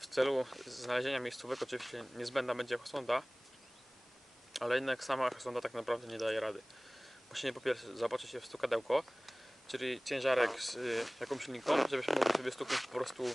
w celu znalezienia miejscówek oczywiście niezbędna będzie echosonda, ale jednak sama echosonda tak naprawdę nie daje rady. Musimy po pierwsze zaopatrzyć się w stukadełko, czyli ciężarek z y, jakąś linką, żebyśmy mogli sobie stuknąć po prostu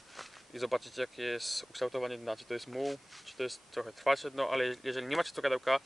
i zobaczyć jakie jest ukształtowanie dna, czy to jest muł, czy to jest trochę trwalsze dno, ale je- jeżeli nie macie stukadełka,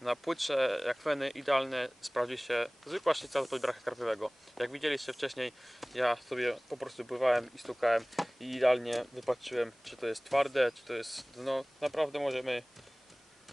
na płytsze jak feny idealne sprawdzi się zwykła szlica z podbracha karpiowego. Jak widzieliście wcześniej, ja sobie po prostu pływałem i stukałem i idealnie wypatrzyłem, czy to jest twarde, czy to jest dno. Naprawdę możemy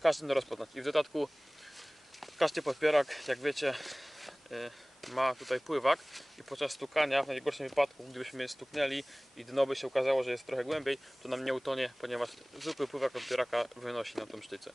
każdy rozpoznać. I w dodatku każdy podpierak, jak wiecie, y, ma tutaj pływak i podczas stukania, w najgorszym wypadku, gdybyśmy stuknęli i dno by się okazało, że jest trochę głębiej, to nam nie utonie, ponieważ zwykły pływak podpieraka wynosi nam tą sztycę.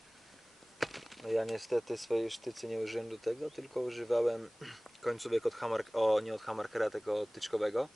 No ja niestety swojej sztycy nie użyłem do tego, tylko używałem końcówek od hammer, o nie od hammerkera, tylko od tyczkowego.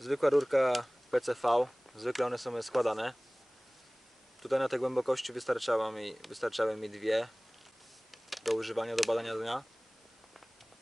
Zwykła rurka PCV, zwykle one są składane. Tutaj na tej głębokości wystarczało mi, wystarczały mi dwie do używania, do badania dnia.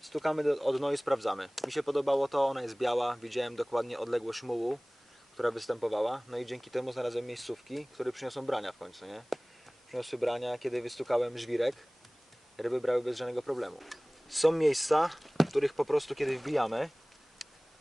Stukamy do, o dno i sprawdzamy. Mi się podobało to, ona jest biała, widziałem dokładnie odległość mułu, która występowała. No i dzięki temu znalazłem miejscówki, które przyniosą brania w końcu, nie? przyniosły brania, kiedy wystukałem żwirek, ryby brały bez żadnego problemu. Są miejsca, w których po prostu kiedy wbijamy,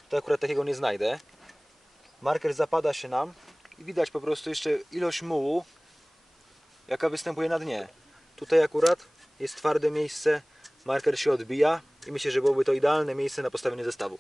to akurat takiego nie znajdę. Marker zapada się nam i widać po prostu jeszcze ilość mułu, jaka występuje na dnie. Tutaj akurat jest twarde miejsce, marker się odbija i myślę, że byłoby to idealne miejsce na postawienie zestawu.